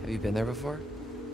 Have you been there before?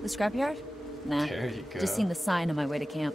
The scrapyard? Nah. There you go. Just seen the sign on my way to camp.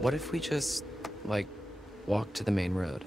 What if we just, like, walk to the main road?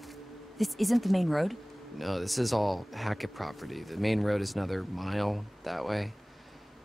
This isn't the main road? No, this is all Hackett property. The main road is another mile that way.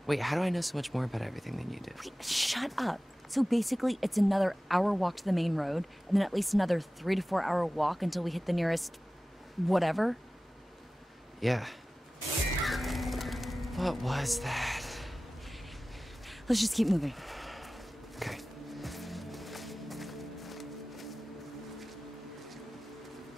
Wait, how do I know so much more about everything than you do? Wait, shut up. So basically, it's another hour walk to the main road, and then at least another three to four hour walk until we hit the nearest. whatever. Yeah. What was that? Let's just keep moving. Okay.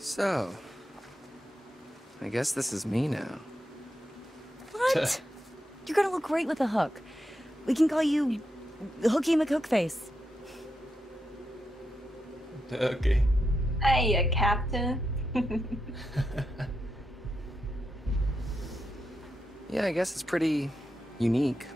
So, I guess this is me now. What? You're gonna look great with a hook. We can call you Hooky McHookface. okay. Hey, Captain. Yeah, I guess it's pretty unique.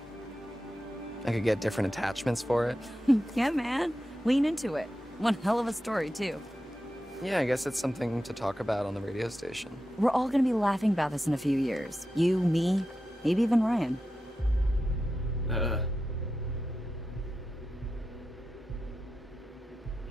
I could get different attachments for it. yeah, man. Lean into it. One hell of a story, too. Yeah, I guess it's something to talk about on the radio station. We're all gonna be laughing about this in a few years. You, me, maybe even Ryan. Uh,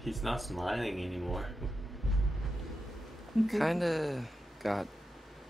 he's not smiling anymore. Kinda got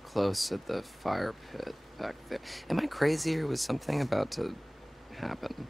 close at the fire pit back there. Am I crazy or was something about to happen?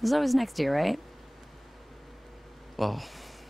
There's always next year, right? Well,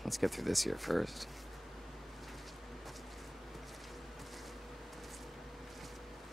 let's get through this year first.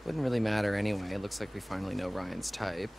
Wouldn't really matter anyway. It looks like we finally know Ryan's type.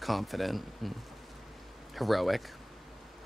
Confident, and heroic,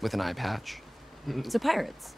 with an eye patch. So pirates.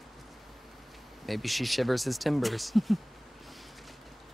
Maybe she shivers his timbers.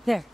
There.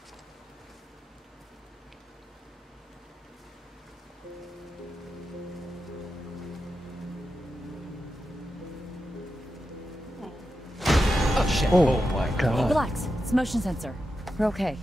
oh shit! Oh, oh my god. Relax. It's motion sensor. We're okay,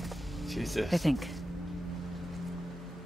Jesus. I think.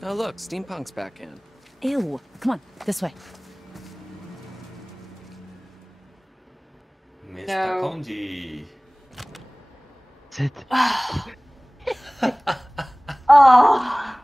Oh look, steampunk's back in. Ew. Come on, this way. Mr. No. Congee. Sit. Oh, ah.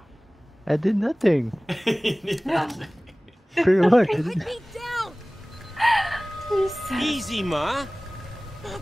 I did nothing. He did nothing. Pretty much. I did- me down! Easy, Ma.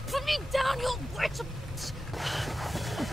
Put me down, you old witch!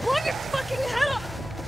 Blow your fucking head up!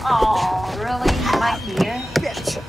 Oh, really? My ear? Bitch.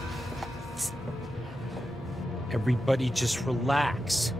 Everybody just relax.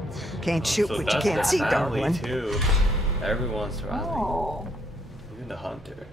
Can't oh, shoot So what you can't see, family, darling. Too. Everyone's surrounding. Oh. Even the hunter.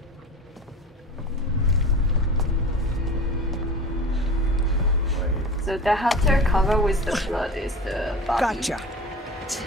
Wait. So the hunter cover with the blood is the body. Gotcha.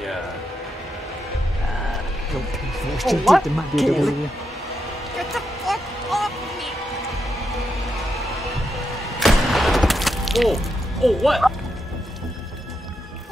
Yeah. Don't be forced Oh, what? the Yeah, yeah, killing. yeah. Get the fuck off me! Oh! Oh, what?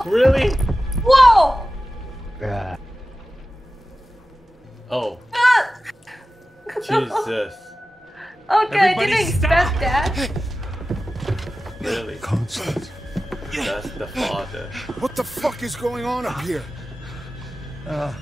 Really? Whoa! Yeah. Oh, Ah! Jesus. Okay, I Everybody didn't stop! expect that. Really? Constance, That's the father. what the fuck is going on up here? Uh,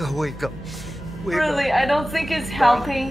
oh, wake up. Wake Really, up. I don't think it's helping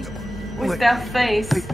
with Wait. that face. Wake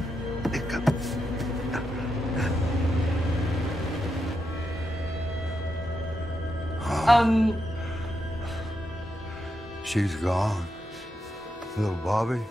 Um, She's gone. Little Bobby.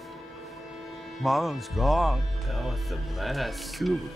Mom's gone. That was a mess. Good.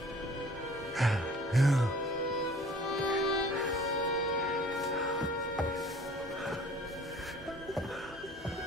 Yeah.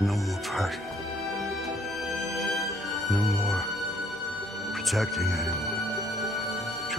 No more party. No more protecting anyone.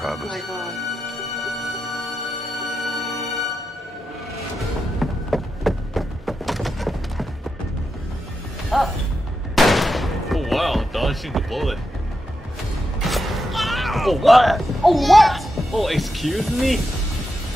oh my god. Wow, dodging the bullet. Oh what? oh what? Oh excuse me?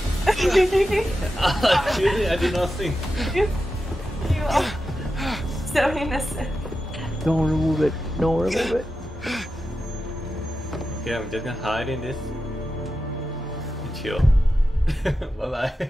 excuse me, I did not think. you are so innocent. Don't remove it. Don't remove it. Okay, I'm just gonna hide in this. And Chill. bye bye.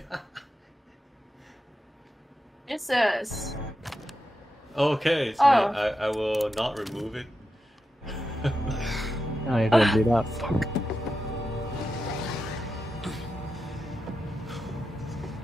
Jesus. Okay, so Oh. I, I will not remove it. Now you're gonna bleed out.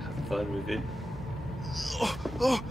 Have fun with it. oh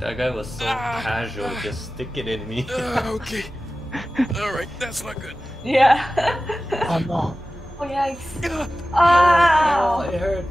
That guy was so ah. casual, just stick it in me. Ah, okay. All right, that's not good. Yeah. Oh no. oh yikes. oh, Oh. it hurt.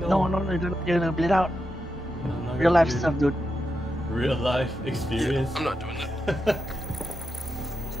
No, no, no, you're gonna, you're gonna bleed out. I'm not Real life stuff, dude. Real life experience. I'm not doing that.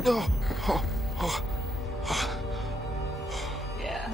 Oh, oh, oh. Yeah.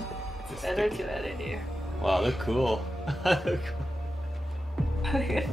It's better to let it here. wow, look cool. look cool. yeah.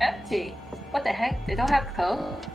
Empty. What the heck? They don't have code?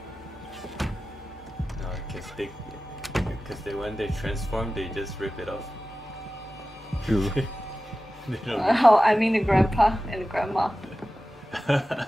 No, because they, because they when they transform, they just rip it off. True. they. Oh, I mean the grandpa and the grandma. oh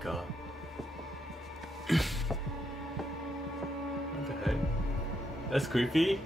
god. what the heck? That's creepy.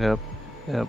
Yep. Yep.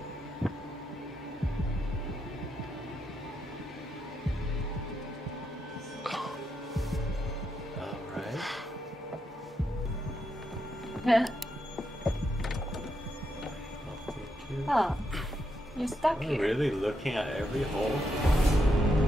You're stuck I'm here. really looking at every hole.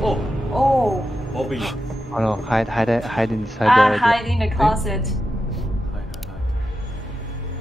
Oh, Oh. Bobby. Hide, Oh no, hide, hide, it- hide inside Ah, the. hide in the closet. hide, hide. Hide.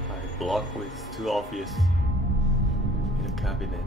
Hide. Block was too obvious. In the cabinet.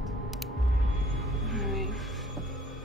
Alright.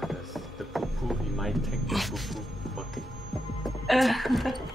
Because the poo poo, he might take the poo poo bucket.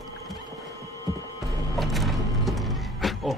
Oh,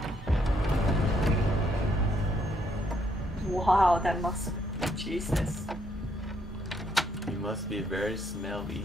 wow, that must. Jesus. You must be very smelly.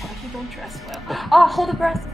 Why he don't dress well? Oh, hold the breath.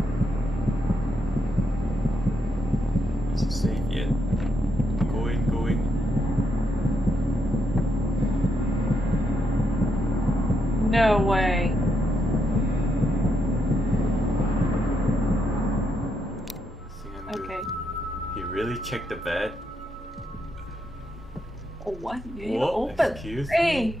Whoa, hey.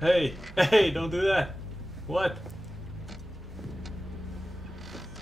Hey, hey, don't do that. What?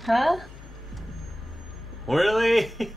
Huh? Really?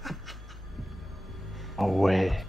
No way.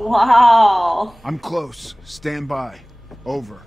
Wow. I'm close. Stand by. Over.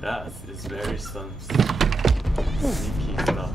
That is very some sneaky stuff.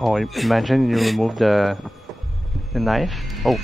Oh, imagine you remove the the knife. Oh,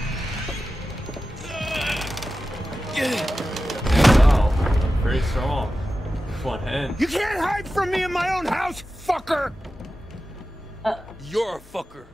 Wow, I'm very strong. One hand. You can't hide from me in my own house, fucker! Uh. You're a fucker.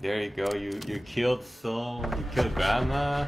There you go. You you killed Soul. You killed Grandma.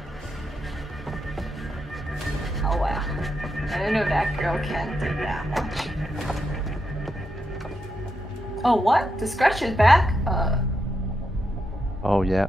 Oh wow. I don't know that girl can do that much. Oh what? The scratch is back? Uh oh yeah.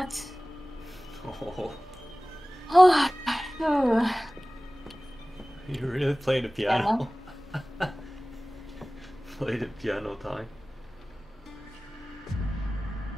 What? Oh, Oh, oh. you really play the piano? play the piano time.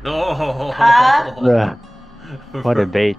No! Huh? Bruh, what a bait.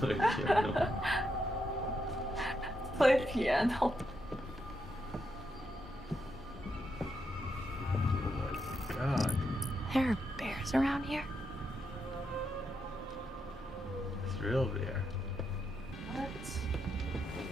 play piano. Play piano. Oh God, There are bears around here. It's real there. What?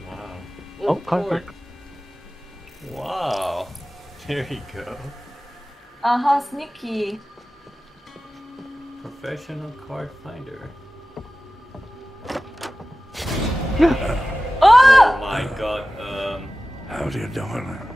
Wow. Oh, car, car. Wow. There you go. Uh huh, sneaky. Professional card finder. Oh! Oh my god. Um. Howdy, darling.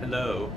Hello.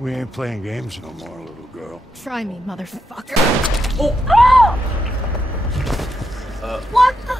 We ain't playing games no more, little girl. Try me, motherfucker. Oh! What the?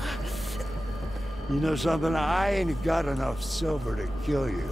You know something? I ain't got enough silver to kill you,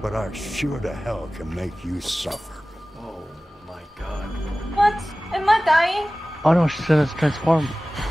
but I sure to hell can make you suffer. Oh my god. What? Am I dying? Oh no, she's gonna transform. Oh.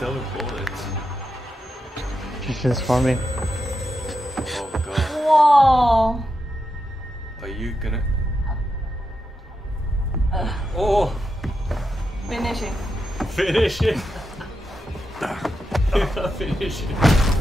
You need a silver bullet. She's transforming. Oh god. Whoa. Are you gonna? Uh. Oh, Finishing. finish it. finish it.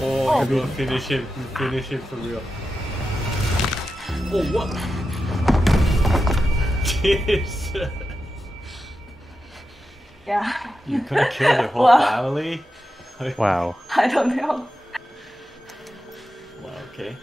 Oh, oh. you're gonna finish it. Finish it for real. Oh, what? Jesus. Yeah. You gonna kill the whole Wow. family? Wow. I don't know. Wow, okay.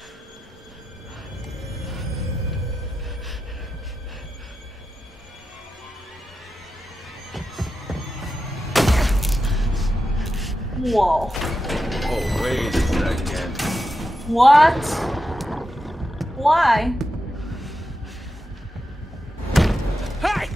Whoa. Oh, wait a second. What? Why? Hey!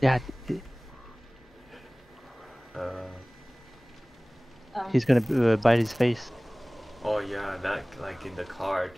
Yeah, Uh, he's gonna uh, bite his face. oh yeah, that like in the card.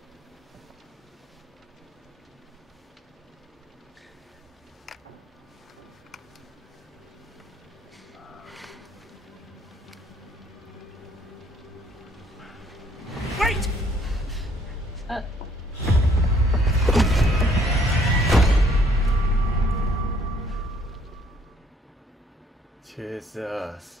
Jesus.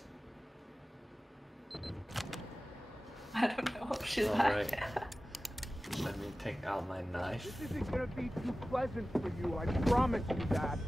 I don't know. She's Alright. back. Let me take out my knife. This isn't gonna be too pleasant for you, I promise you that.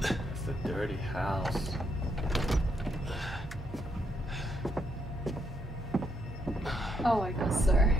It's a dirty house. Oh my god, sir.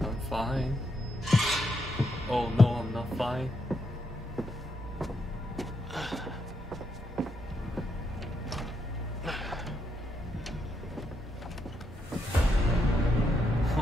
I'm fine. Oh no, Oh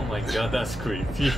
my god, that's creepy.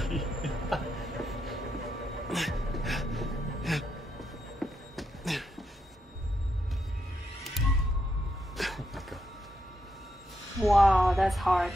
Wow, that's hard.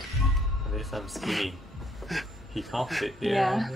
At least I'm skinny. He can't fit there. Yeah.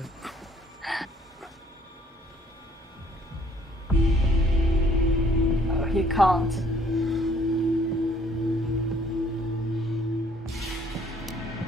Can't.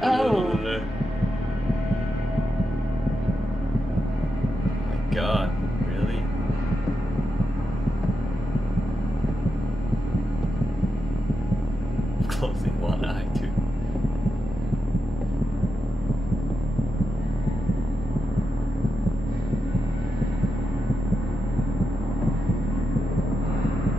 Oh. oh.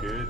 good.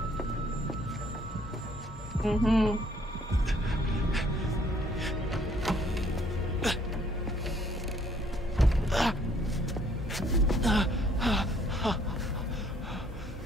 Mm-hmm.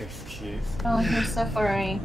Excuse. Oh, he's suffering.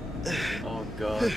Oh god.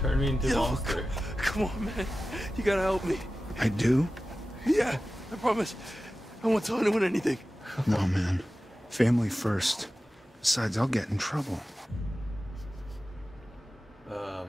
Turn me into a monster. Come on, man. You gotta help me. I do? Yeah, I promise. I won't tell anyone anything. No, man. Family first. Besides, I'll get in trouble. Um.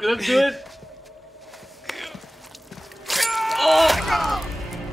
Let's do it.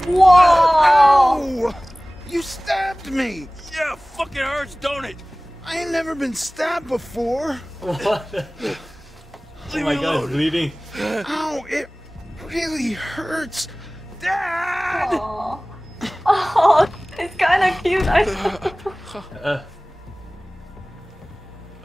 Whoa! Ow! You stabbed me! Yeah, fucking hurts, don't it? I ain't never been stabbed before. What? the- oh my me god, it's bleeding. Ow, it really hurts. Dad! Oh, oh it's kind of cute. I Uh.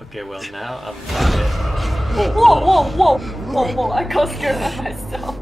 Okay, well now I'm not dead. whoa, whoa, whoa, whoa, whoa! I got scared of myself.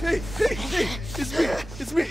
Hey, hey, hey! It's me! It's me!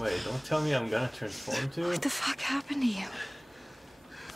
Wait, don't tell me I'm gonna transform too. What the fuck happened to you?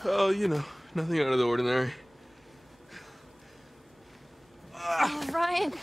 Oh, you know, nothing out of the ordinary. Oh, Ryan.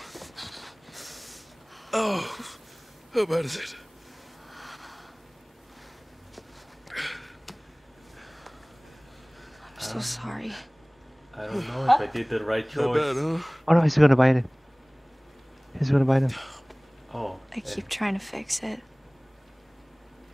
Oh, how bad is it? So sorry. I don't know if I did the right Not bad, choice. huh? Oh no, he's gonna bite it. He's gonna bite him. Oh, I keep trying to fix it.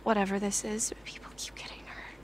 Whatever this is, people keep getting hurt.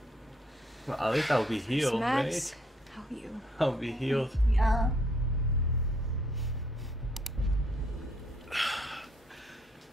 well, at least I'll be healed, Max, right? how you? I'll be healed. Yeah.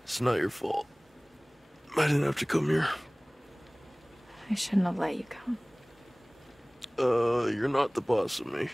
It's not your fault. I didn't have to come here. I shouldn't have let you come. Uh, you're not the boss of me.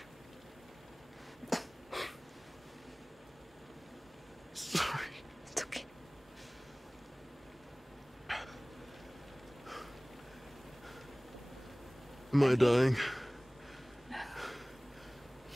Sorry. It's okay. Am I dying?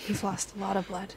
You've lost a lot of blood.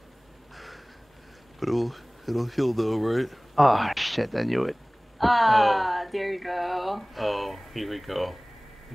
But it'll it'll heal though, right? Oh shit, I knew it. Ah, there you go. Oh, here we go.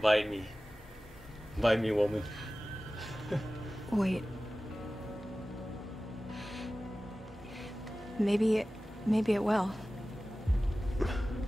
Bite me. Bite me, woman. Wait. Maybe it, maybe it will.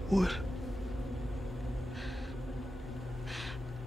What?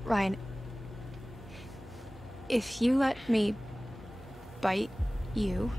Ryan, if you let me bite you,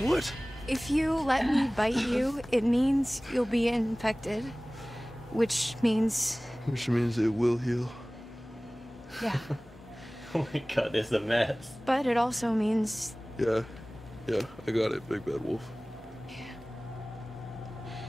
What? if you let me bite you, it means you'll be infected, which means, Which means it will heal. yeah. Oh my god, it's a mess. But it also means Yeah. Yeah, I got it, Big Bad Wolf. Yeah.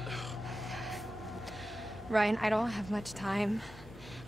Ryan, I don't have much time.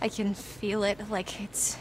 I can feel it like it's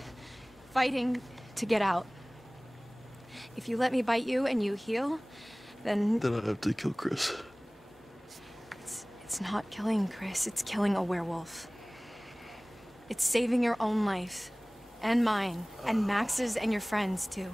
fighting to get out. If you let me bite you and you heal, then Then I have to kill Chris. it's, it's not killing Chris, it's killing a werewolf. It's saving your own life, and mine, and Max's, and your friends, too.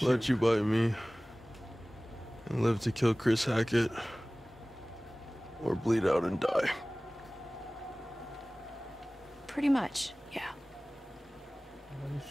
Let you bite me. And live to kill Chris Hackett. Or bleed out and die. Pretty much, yeah.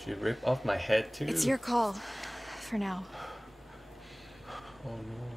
She rip off my head too. It's your call, for now. Oh no.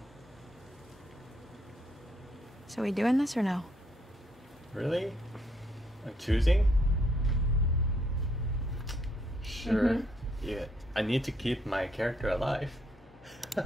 So we doing this or no? Really? I'm choosing? Sure. Yeah. I need to keep my character alive.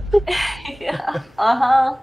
yeah. Uh huh.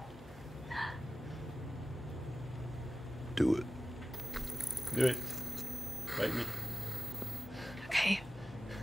Do it. Do it. Bite me. Okay.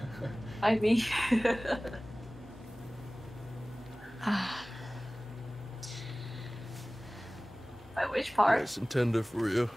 I mean. By which part? Nice and tender for you.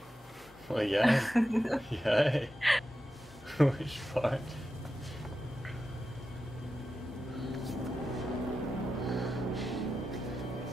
Oh yeah. yeah. Which part?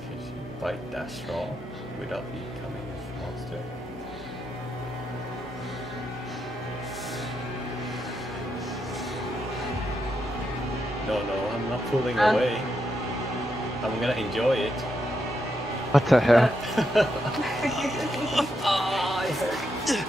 Can she bite that straw without becoming a monster? No, no, I'm not pulling Uh. away. I'm gonna enjoy it. What the hell? I hurt. Okay,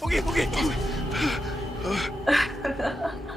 okay, okay.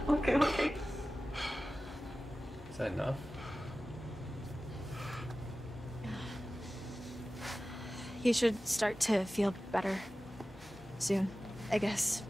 okay, okay. Is that enough? You should start to feel better soon, I guess.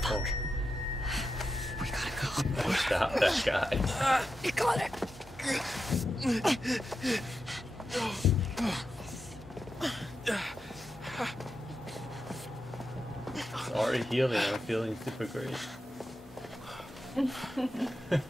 Fuck. We gotta go. Stop that guy. Uh, got it. It's already healing. I'm feeling super great.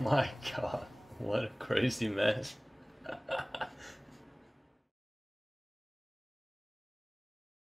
My god, what a crazy mess.